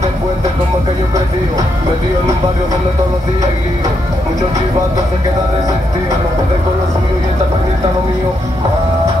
te cuente cómo es que yo crecí Metido en un barrio donde todos los días hay lío. Muchos chivatos se quedan resentidos No pueden con lo suyo y esta perrita lo mío. ah.